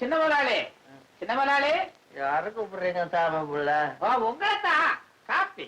சின்ன முதலாளி. சின்ன முதலாளி. யாரு கூப்பிடுறீங்க சாமி புள்ள உங்களைத்தான். காப்பி.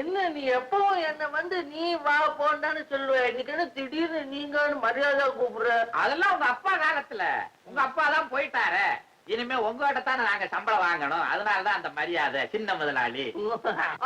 என்ன நீ எப்பவும் என்ன வந்து நீ வா போண்டான்னு சொல்லுவ. இன்னைக்கு திடீர்னு நீங்க மரியாதை கூப்பிடுற? அதெல்லாம் உங்க அப்பா காலத்துல. உங்க அப்பா தான் போயிட்டாரு. இனிமே உங்ககிட்ட தானே நாங்க சம்பளம் வாங்கணும். அதனாலதான் அந்த மரியாதை. சின்ன முதலாளி.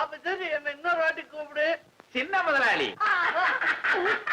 அப்ப சரி என்ன இன்னொரு வாட்டி கூப்பிடு. சின்ன முதலாளி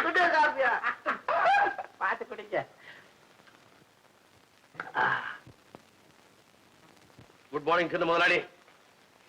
குடு காப்பியா பாத்து குடிங்க குட் சின்ன முதலாளி.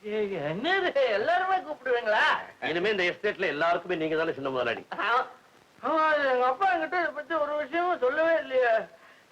ஏய், என்னது? எல்லாருமே கூப்பிடுவீங்களா? இனிமே இந்த எஸ்டேட்ல எல்லாருக்குமே நீங்க தானே சின்ன முதலாளி. எங்க அப்பா என்கிட்ட இதை பத்தி ஒரு விஷயமும் சொல்லவே இல்லையே.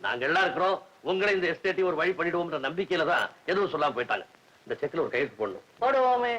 நாங்க எல்லாம் இருக்கிறோம். உங்களை இந்த எஸ்டேட்டை ஒரு வழி பண்ணிடுவோம்ன்ற நம்பிக்கையில தான் எதுவும் சொல்லாம போயிட்டாங்க. இந்த செக்ல ஒரு கையெழுத்து போடணும். போடுவோமே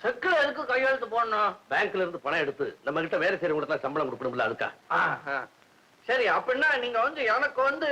செக்குல எதுக்கு கையெழுத்து போடணும்? பேங்க்ல இருந்து பணம் எடுத்து நம்ம கிட்ட வேலை செய்யறவங்களுக்கு தான் சம்பளம் கொடுக்கணும்ல அதுக்கா. சரி அப்படின்னா நீங்க வந்து எனக்கு வந்து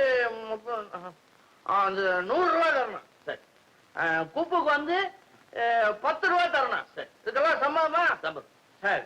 அந்த நூறு ரூபா தரணும். சரி. குப்புக்கு வந்து பத்து ரூபா தரணும். சரி. இதுக்கெல்லாம் சம்மதமா சம்பளம். சரி.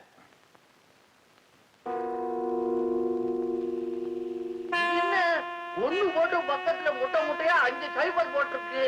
என்ன? ஒண்ணு போட்டு பக்கத்துல முட்டை முட்டையா அஞ்சு சைபர் போட்டிருக்கு.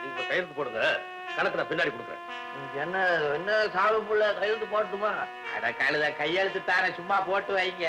நீங்க இப்ப கையெழுத்து போடுங்க. கணக்கு நான் பின்னாடி கொடுக்குறேன். என்ன என்ன சாவு புள்ள? கையெழுத்து போட்டுமா அட கழுத கையெழுத்து தானே சும்மா போட்டு வைங்க.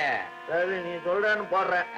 சரி நீ சொல்றேன்னு போடுறேன்.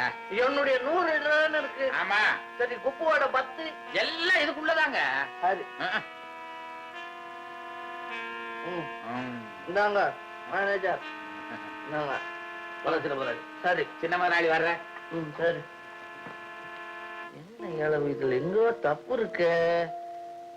என்னுடைய நூறு இதுல இருக்கு. ஆமா. சரி குப்புவோட பத்து. எல்லாம் இதுக்குள்ளதாங்க. சரி. இந்தாங்க மேனேஜர் இந்தாங்க. சின்ன முதலாளி. சரி. சின்ன முதலாளி வர்ற. ம் சரி. என்ன இளவு இதுல எங்கோ தப்பு இருக்கு?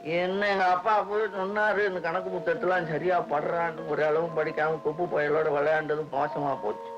என்ன எங்க அப்பா போய் சொன்னாரு இந்த கணக்கு புத்தகத்தெல்லாம் சரியா படுறான்னு. ஒரு அளவும் படிக்காம குப்பு பயலோட விளையாண்டதும் மோசமா போச்சு.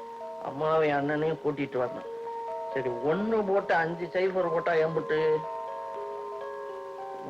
அம்மாவையும் அண்ணனையும் கூட்டிட்டு வந்தேன். சரி ஒண்ணு போட்டு அஞ்சு சைபர் போட்டா எம்புட்டு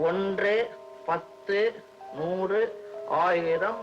ஒன்று பத்து நூறு ஆயிரம்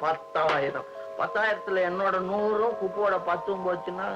பத்தாயிரம். பத்தாயிரத்துல என்னோட நூறும் குப்போட பத்தும் போச்சுன்னா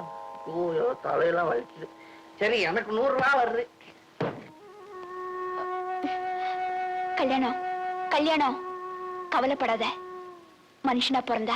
தூயோ தலையெல்லாம் வலிச்சுது சரி எனக்கு நூறு ரூபாய் வருது. கல்யாணம். கல்யாணம். கவலைப்படாத. மனுஷனா பிறந்தா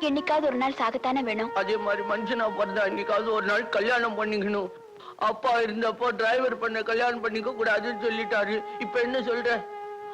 என்னைக்காவது ஒரு நாள் சாகத்தானே வேணும். அதே மாதிரி மனுஷனா பிறந்தா இன்னைக்காவது ஒரு நாள் கல்யாணம் பண்ணிக்கணும். அப்பா இருந்தப்போ டிரைவர் பண்ண கல்யாணம் பண்ணிக்க கூடாதுன்னு சொல்லிட்டாரு. இப்ப என்ன சொல்ற?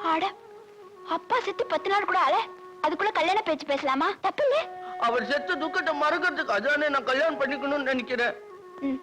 ஆட அப்பா செத்து பத்து நாள் கூட ஆல. அதுக்குள்ள கல்யாண பேச்சு பேசலாமா? தப்பில்ல. அவர் செத்த துக்கத்தை மறக்கிறதுக்கு அதானே நான் கல்யாணம் பண்ணிக்கணும்னு நினைக்கிறேன்.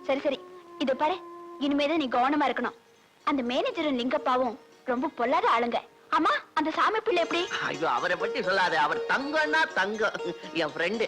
சரி சரி. இது பாரு. இனிமேதான் நீ கவனமா இருக்கணும். அந்த மேனேஜரும் லிங்கப்பாவும் ரொம்ப பொல்லாத ஆளுங்க. ஆமா அந்த சாமி பிள்ளை எப்படி? ஐயோ அவரை பத்தி சொல்லாத. அவர் தங்கம்னா தங்கம். என் ஃப்ரெண்டு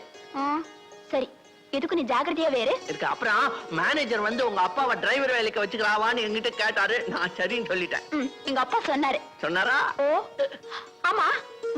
சரி. எதுக்கு நீ ஜாக்கிரதையா வேறு? இருக்கு அப்புறம் மேனேஜர் வந்து உங்க அப்பாவை டிரைவர் வேலைக்கு வச்சுக்கலாவான்னு என்கிட்ட கேட்டாரு. நான் சரின்னு சொல்லிட்டேன். எங்க அப்பா சொன்னாரு. சொன்னாரா? ஓ ஆமா.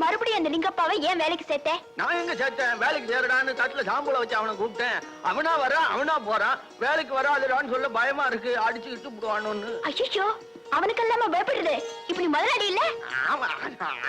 மறுபடியும் அந்த லிங்கப்பாவை ஏன் வேலைக்கு சேர்த்தே? நான் எங்க சேர்த்தேன்? வேலைக்கு சேரடான்னு தட்டுல சாம்பல வச்சு அவனை கூப்பிட்டேன். அவனா வரான் அவனா போறான் வேலைக்கு வராதுடான்னு சொல்ல பயமா இருக்கு. அடிச்சுக்கிட்டு விடுவானோன்னு ஐயோ அவனுக்கு இல்லாம பயப்படுறது? இப்படி முதலாளி இல்ல?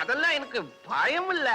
அதெல்லாம் எனக்கு பயம் இல்ல.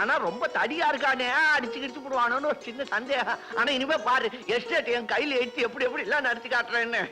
ஆனா ரொம்ப தடியா இருக்கானே. அடிச்சு கிடிச்சு விடுவானோன்னு ஒரு சின்ன சந்தேகம். ஆனா இனிமே பாரு எஸ்டேட் என் கையில எடுத்து எப்படி எப்படி எல்லாம் நடத்தி காட்டுறேன்னு.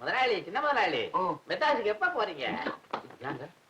முதலாளி சின்ன முதலாளி. ஓ. மெத்தாஜுக்கு எப்ப போறீங்க?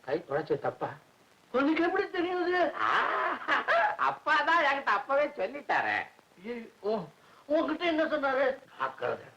கை தொலைச்சு தப்பா? உனக்கு எப்படி தெரியுது? அப்பா தான் என்கிட்ட அப்பவே சொல்லிட்டாரே. உன்கிட்ட என்ன சொன்னாரு? ஜாக்கிரதை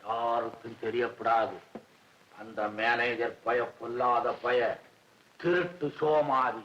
யாருக்கும் தெரியக்கூடாது அந்த மேனேஜர் பய பொல்லாத பய திருட்டு சோமாரி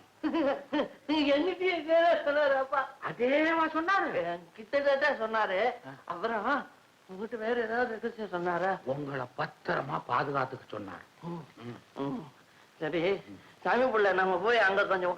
என்கிட்டயே சொன்னாரு அப்பா. அதேவா சொன்னாரு? கிட்டத்தட்ட சொன்னாரு. அப்புறம் உங்ககிட்ட வேற ஏதாவது ரகசியம் சொன்னாரா? உங்களை பத்திரமா பாதுகாத்துக்க சொன்னார். சரி சாமி புள்ள நம்ம போய் அங்க கொஞ்சம்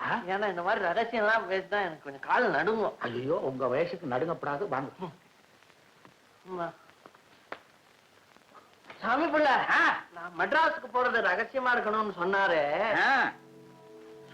ஆ? ஏன்னா இந்த மாதிரி ரகசியம் எல்லாம் பேசினா எனக்கு கொஞ்சம் கால் நடுங்கும். ஐயோ உங்க வயசுக்கு நடுங்கப்படாது. வாங்க. சாமி புள்ள நான் மெட்ராஸுக்கு போறது ரகசியமா இருக்கணும்னு சொன்னாரு.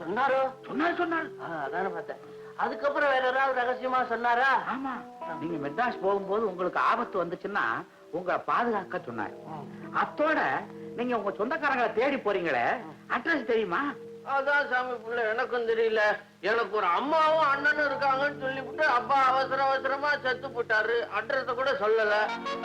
சொன்னாரோ? சொன்னாரு சொன்னாரு. அதானே பார்த்தேன். அதுக்கப்புறம் வேற ஏதாவது ரகசியமா சொன்னாரா? ஆமா. நீங்க மெட்ராஸ் போகும்போது உங்களுக்கு ஆபத்து வந்துச்சுன்னா உங்களை பாதுகாக்க சொன்னாரு. அத்தோட நீங்க உங்க சொந்தக்காரங்களை தேடி போறீங்களே அட்ரஸ் தெரியுமா? அதான் சாமி புள்ள எனக்கும் தெரியல. எனக்கு ஒரு அம்மாவும் அண்ணனும் இருக்காங்கன்னு சொல்லிவிட்டு அப்பா அவசர அவசரமா செத்து போட்டாரு அட்ரஸ கூட சொல்லல.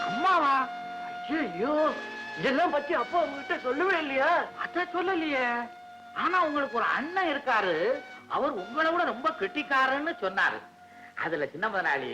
அம்மாவா? ஐயோ இதெல்லாம் பத்தி அப்பா உங்ககிட்ட சொல்லவே இல்லையா. அத சொல்லலையே. ஆனா உங்களுக்கு ஒரு அண்ணன் இருக்காரு. அவர் உங்களை விட ரொம்ப கெட்டிக்காரன்னு சொன்னாரு. அதுல சின்ன முதலாளி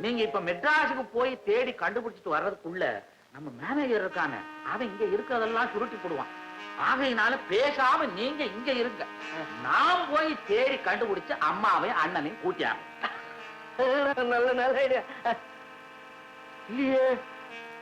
நீங்க இப்ப மெட்ராஸுக்கு போய் தேடி கண்டுபிடிச்சிட்டு வர்றதுக்குள்ள நம்ம மேனேஜர் இருக்கானே அவன் இங்க இருக்கிறதெல்லாம் சுருட்டி போடுவான். ஆகையினால பேசாம நீங்க இங்க இருங்க. நான் போய் தேடி கண்டுபிடிச்சு அம்மாவையும் அண்ணனையும் கூட்டியாங்க நல்ல நல்ல ஐடியா இல்லையே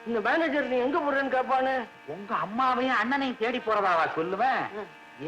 இந்த மேனேஜர் நீ எங்க போடுறேன்னு கேட்பானு உங்க அம்மாவையும் அண்ணனையும் தேடி போறதாவா சொல்லுவேன்?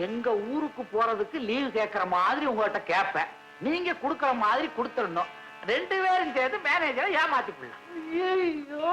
எங்க ஊருக்கு போறதுக்கு லீவு கேக்குற மாதிரி உங்ககிட்ட கேட்பேன் நீங்க குடுக்கற மாதிரி கொடுத்துடணும். ரெண்டு பேரும் சேர்ந்து மேனேஜரை ஏமாத்தி போடலாம் ஐயோ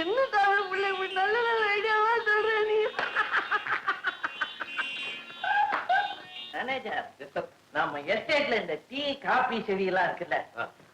என்ன தமிழ் பிள்ளை நல்ல நல்ல ஐடியாவா சொல்ற நீ? மேனேஜர் நம்ம எஸ்டேட்ல இந்த டீ காபி செடி எல்லாம் இருக்குல்ல.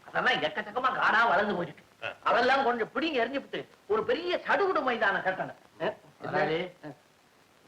அதெல்லாம் எக்கச்சக்கமா காடா வளர்ந்து போயிருக்கு. அதெல்லாம் கொஞ்சம் பிடிங்க எரிஞ்சுட்டு ஒரு பெரிய சடுகுடு மைதானம் கட்டணும்.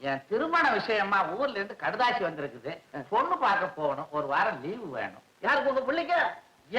என் திருமண விஷயமா ஊர்ல இருந்து கடுதாசி வந்திருக்குது. பொண்ணு பார்க்க போகணும். ஒரு வாரம் லீவு வேணும். யாருக்கு உங்க பிள்ளைங்க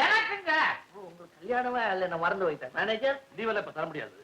எனக்குங்க. உங்களுக்கு கல்யாணமே இல்ல நான் மறந்து போயிட்டேன். மேனேஜர் லீவெல்லாம் இப்ப தர முடியாது.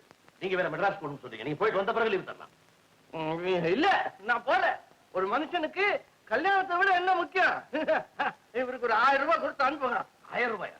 நீங்க வேற மெட்ராஸ் போகணும்னு சொல்றீங்க. நீங்க போயிட்டு வந்த பிறகு லீவ் தரலாம். இல்ல நான் போல ஒரு மனுஷனுக்கு கல்யாணத்தை விட என்ன முக்கியம்? இவருக்கு ஒரு ஆயிரம் ரூபாய் கொடுத்து அனுப்புங்க. ஆயிரம் ரூபாயா?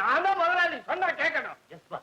நான் தான் முதலாளி சொன்னா கேட்கணும். எஸ் பா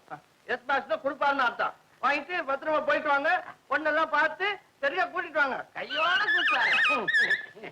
எஸ் பாஸ் தான் கொடுப்பாருன்னு அர்த்தம். வாங்கிட்டு பத்திரமா போயிட்டு வாங்க. பொண்ணெல்லாம் பார்த்து சரியா கூட்டிட்டு வாங்க. கையோட கூப்பிட்டாரு.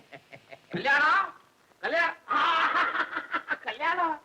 கல்யாணம்? கல்யாணம் கல்யாணம்.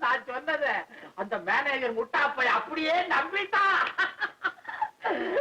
நான் சொன்னது அந்த மேனேஜர் முட்டாப்பை அப்படியே நம்பிட்டான்.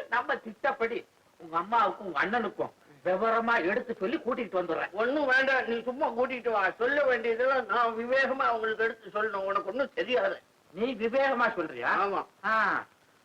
நம்ம திட்டப்படி உங்க அம்மாவுக்கும் உங்க அண்ணனுக்கும் விவரமா எடுத்து சொல்லி கூட்டிட்டு வந்துடுறேன். ஒண்ணும் வேண்டாம். நீ சும்மா கூட்டிட்டு வா. சொல்ல வேண்டியதெல்லாம் நான் விவேகமா அவங்களுக்கு எடுத்து சொல்லணும். உனக்கு ஒண்ணும் தெரியாது. நீ விவேகமா சொல்றியா? ஆமா.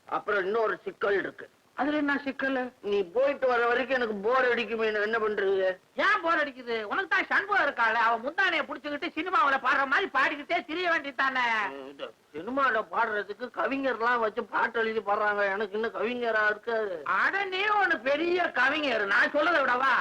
அப்புறம் இன்னொரு சிக்கல் இருக்கு. அதுல என்ன சிக்கல்? நீ போயிட்டு வர வரைக்கும் எனக்கு போர் அடிக்குமே என்ன பண்றது? ஏன் போர் அடிக்குது? உனக்கு தான் சண்பகம் இருக்காள. அவ முந்தானைய புடிச்சுக்கிட்டு சினிமாவுல பாடுற மாதிரி பாடிக்கிட்டே திரிய வேண்டியதானே இந்த சினிமால பாடுறதுக்கு கவிஞர்லாம் வச்சு பாட்டு எழுதி பாடுறாங்க. எனக்கு இன்னும் கவிஞரா இருக்காது. அட நீ ஒண்ணு பெரிய கவிஞர். நான் சொல்றதை விடவா?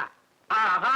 ஆஹா!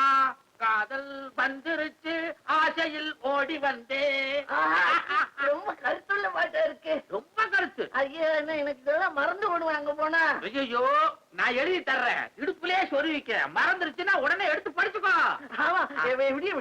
காதல் வந்துருச்சு ஆசையில் ஓடி வந்தே. ரொம்ப கருத்துள்ள பாட்டா இருக்கு. ரொம்ப கருத்து. ஐயா என்ன எனக்கு இதெல்லாம் மறந்து விடுவேன் அங்க போனா. ஐயோ நான் எழுதி தர்றேன். இடுப்புலயே சொருவிக்க மறந்துருச்சுன்னா உடனே எடுத்து படிச்சுக்கோ. ஆமா எப்படி?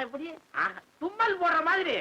எப்படி? தும்மல் போடுற மாதிரி.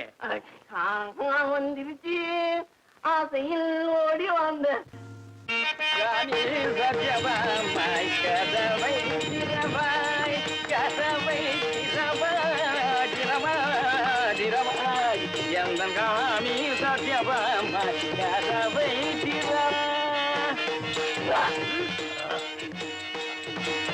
வந்துருச்சு. ஆசையில் ஓடி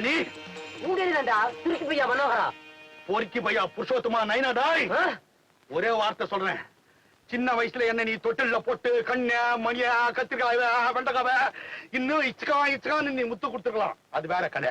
நீ? உங்க திருச்சி பையா மனோகரா. போரிக்கு பையா புருஷோத்தமா நைனாடாய் ஒரே வார்த்தை சொல்றேன். சின்ன வயசுல என்ன நீ தொட்டில போட்டு கண்ண மணியா கத்திரிக்காய் வெண்டக்காவ இன்னும் இச்சுக்கா இச்சுக்கான்னு நீ முத்து கொடுத்துருக்கலாம். அது வேற கதை.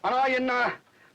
ஆனா என்ன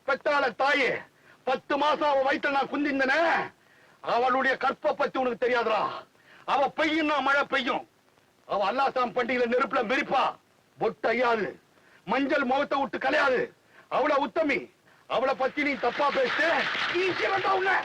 பெத்தாள தாயே பத்து மாசம் அவ வயித்துல நான் குந்திந்தனே அவளுடைய கற்ப பத்தி உனக்கு தெரியாதுடா. அவ பெய்யும்னா மழை பெய்யும். அவ அல்லாசாம் பண்டிகையில நெருப்புல மெரிப்பா. பொட்டு ஐயாது. மஞ்சள் முகத்தை விட்டு கலையாது. அவள உத்தமி. அவளை பத்தி நீ தப்பா பேசிட்டு ஈஸியா வேண்டாம் உன்னை.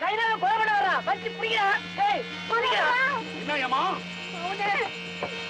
கையில கோபட வரா பச்சி பிடிக்கிறா. ஏய் பிடிக்கிறா. என்னயம்மா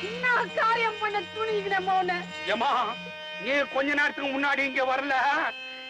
என்ன காரியம் பண்ண துணிக்கிறேன் மௌன ஏமா நீ கொஞ்ச நேரத்துக்கு முன்னாடி இங்க வரல.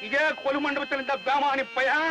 இதே கொலு மண்டபத்துல இந்த பேமானி பையன்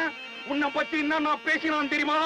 உன்னை பத்தி என்ன நான் பேசினான் தெரியுமா?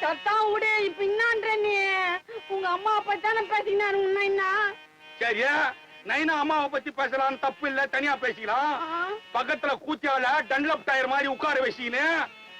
சத்தா விடு இப்ப என்னான்ற நீ? உங்க அம்மா அப்பா தானே பேசினாரு உன்ன என்ன? சரியா நைனா அம்மாவை பத்தி பேசலாம் தப்பு இல்ல தனியா பேசிக்கலாம். பக்கத்துல கூத்தியால டன்லப் டயர் மாதிரி உட்கார வச்சின்னு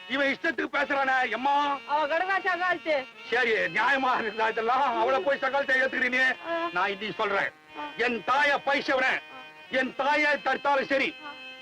இவன் இஷ்டத்துக்கு பேசுறானே எம்மா? அவ சரி நியாயமா இருந்தா இதெல்லாம் அவளை போய் சகாலத்தை ஏத்துக்கிறீனே. நான் இன்னைக்கு சொல்றேன். என் தாய பைசவன என் தாயை தடுத்தாலும் சரி.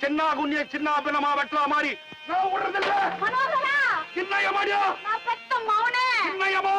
சின்ன குஞ்சிய சின்ன பின்னமா வெட்டலாம் மாதிரி. நான் விடுறதில்ல மனோகரா! சின்ன மாடியா? நான் பெத்த மவனே. சின்னையம்மா?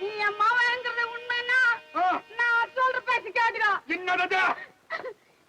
நீ என் மவன்ங்கிறது நான் சொல்ற பேச்சு கேட்டுக்கோ. என்னது?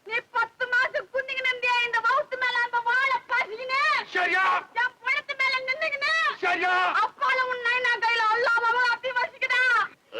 நீ பத்து மாசம் குந்திக்கினே இந்த வவுத்து மேல அந்த வாழை பசிக்கினே? சரியா. என் பழத்து மேல நின்னுக்கினே? சரியா. அப்பால உன் நைனா கையில அல்லாம அப்படி வசிக்கிறா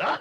ஆ?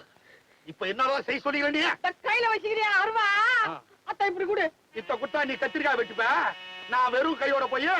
இப்ப என்னதான் செய்ய சொல்லிக்கிற நீ? கையில வசிக்கிறியா அருவா. அத்த இப்படி கொடு. இத்த குத்தா நீ கத்திரிக்காய் வெட்டுப்ப? நான் வெறும் கையோட போய்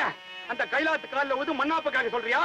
அந்த கைலாத்து காலில் வந்து மண்ணாப்பக்காக சொல்றியா?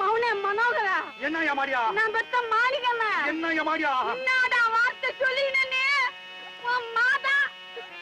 மௌனே மனோகரா. என்ன மாடியா நான் பெத்த மாளிகை என்ன மாடியா என்னடா வார்த்தை சொல்லினே மாதா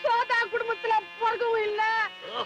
சோதா குடும்பத்துல பிறகவும் இல்ல.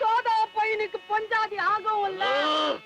சோதா பையனுக்கு பொஞ்சாதி ஆகவும் இல்ல.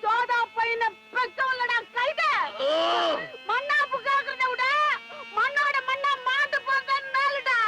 சோதா பையனை பெக்கவும் இல்லடா கைத. மண்ணாப்பு கேக்குறத விட மண்ணோட மண்ணா மாட்டு போக மேலடா.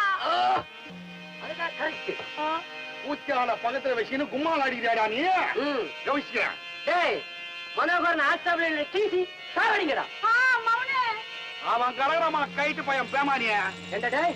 அதுதான் correct. ஊத்தியால பக்கத்துல வச்சுன்னு கும்மால் அடிக்கிறாடா நீ? யோசிக்கிறேன். டேய் மனோகரன் ஆஸ்தாபில கீசி மௌனே. அவன் கலகரமா கைட்டு பையன் பேமானிய. என்ன டேய்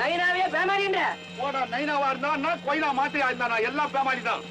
நைனாவே பேமாரின்ற போடா நைனாவா இருந்தா நான் கொயினா மாத்திரையா இருந்தா நான் எல்லாம் பேமானி தான்.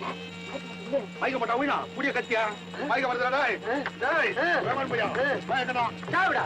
மைக்க மாட்டா உயினா புடிய கத்தியா? மைக்க வருதுடா டேய். டேய் பேமானி பையா பயக்கடா சாவுடா.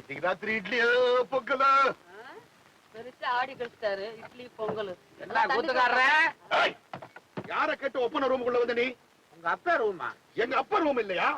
இன்னைக்கு ராத்திரி இட்லியோ பொங்கலோ? ஆடி கழிச்சிட்டாரு. இட்லி பொங்கல். என்ன கூத்துக்காரர? யார கேட்டு ஒப்பன ரூமுக்குள்ள வந்த நீ? உங்க அப்பா ரூமா எங்க அப்பா ரூம் இல்லையா.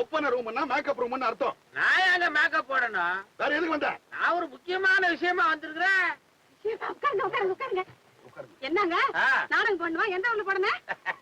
ஒப்பன ரூம்னா மேக்கப் ரூம்னு அர்த்தம். நான் எங்க மேக்கப் போடணும்? வேற எதுக்கு வந்த? நான் ஒரு முக்கியமான விஷயமா வந்திருக்கிறேன். உட்காருங்க உட்காருங்க உட்காருங்க. என்னங்க. நாடகம் பண்ணுவா? எந்த ஊர்ல படமே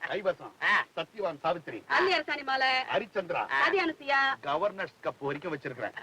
கைவசம். சத்யவான் சாவித்திரி. அல்லி அரசாணி மாலை. ஹரிச்சந்திரா. ஆதி அனுசியா. கவர்னர்ஸ் கப் வரைக்கும் வச்சிருக்கிறேன்.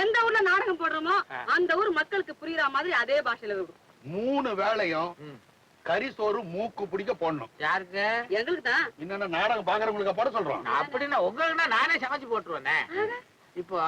எந்த ஊர்ல நாடகம் போடுறோமோ அந்த ஊர் மக்களுக்கு புரியுற மாதிரி அதே பாஷையில மூணு வேளையும் ம். கறி சோறு மூக்கு பிடிக்க போடணும். யாருக்கு? எங்களுக்கு தான் என்னென்ன நாடகம் பாக்குறவங்களுக்கு போட சொல்றோம். அப்படின்னா உங்களுக்கு நானே சமைச்சு போட்டுருவேனே. இப்போ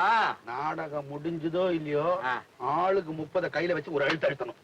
நாடகம் முடிஞ்சதோ இல்லையோ. ஆளுக்கு முப்பத கையில வச்சு ஒரு அழுத்த அழுத்தணும்.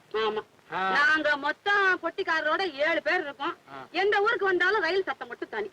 நாங்க மொத்தம் பொட்டிக்காரரோட ஏழு பேர் இருக்கோம். எந்த ஊருக்கு வந்தாலும் ரயில் சத்தம் மட்டும் தனி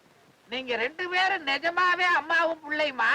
நீங்க ரெண்டு பேரும் நிஜமாவே அம்மாவும் பிள்ளையுமா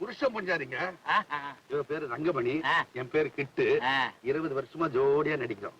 புருஷன் புஞ்சாதீங்க ஆஹா. இவ பேரு ரங்கமணி. என் பேரு கிட்டு. இருபது வருஷமா ஜோடியா நடிக்கிறோம்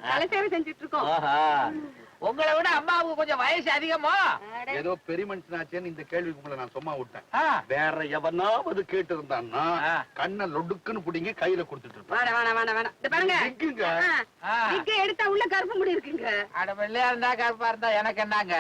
செஞ்சுட்டு இருக்கோம். உங்களை விட அம்மாவுக்கு கொஞ்சம் வயசு அதிகமோ? ஏதோ பெரிய மனுஷனாச்சேன்னு இந்த கேள்விக்கு உங்களை நான் சும்மா விட்டேன். வேற எவனாவது கேட்டு இருந்தான்னா. கண்ணை லொடுக்குன்னு புடிங்க கையில கொடுத்துட்டு இருப்பேன். வேணாம் வேணாம் வேணாம் இந்த பாருங்க. விக்க எடுத்தா உள்ள கருப்பு முடி இருக்குங்க. அட வெள்ளையா இருந்தா கருப்பா இருந்தா எனக்கு என்னங்க?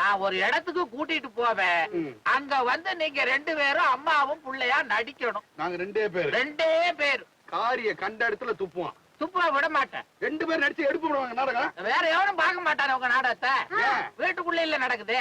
நான் ஒரு இடத்துக்கு கூட்டிட்டு போவேன். அங்க வந்து நீங்க ரெண்டு பேரும் அம்மாவும் புள்ளையா நடிக்கணும். நாங்க ரெண்டே பேரு. ரெண்டே பேர். காரிய கண்ட இடத்துல துப்புவோம் துப்புவ விட மாட்டேன். ரெண்டு பேர் நடிச்சு எடுப்பு விடுவாங்க நாடகம். வேற எவனும் பார்க்க மாட்டானே உங்க நாடகத்தை? வீட்டுக்குள்ள இல்ல நடக்குது.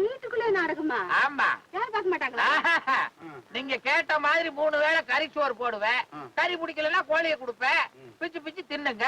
வீட்டுக்குள்ளே நாடகமா? ஆமா. யாரும் பார்க்க மாட்டாங்களா. நீங்க கேட்ட மாதிரி மூணு வேளை கறி சோறு போடுவேன். கறி பிடிக்கலன்னா கோழிய கொடுப்பேன். பிச்சு பிச்சு தின்னுங்க.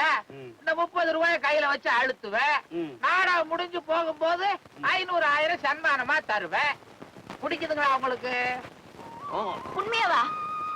இந்த முப்பது ரூபாய கையில வச்சு அழுத்துவேன். நாடகம் முடிஞ்சு போகும்போது ஐநூறு ஆயிரம் சன்மானமா தருவேன். பிடிக்குதுங்களா உங்களுக்கு? உண்மையாவா?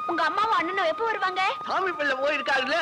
உங்க அம்மாவும் அண்ணனும் எப்போ வருவாங்க? சாமி பிள்ளை போயிருக்காருல்ல.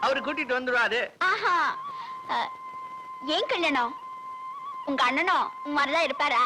அவரு கூட்டிட்டு வந்துருவாரு. ஆஹா. ஏன் கல்யாணம்? உங்க அண்ணனும் உங்க மாதிரிதான் இருப்பாரா?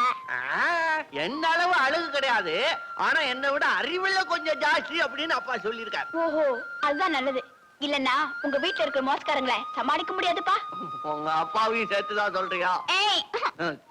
என்ன அளவு அழகு கிடையாது. ஆனா என்னை விட அறிவுல கொஞ்சம் ஜாஸ்தி அப்படின்னு அப்பா சொல்லியிருக்காரு. ஓஹோ அதுதான் நல்லது. இல்லன்னா உங்க வீட்டுல இருக்கிற மோசக்காரங்களை சமாளிக்க முடியாதுப்பா. உங்க அப்பாவையும் சேர்த்துதான் சொல்றியா?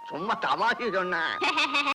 சும்மா தமாஷி சொன்னேன்.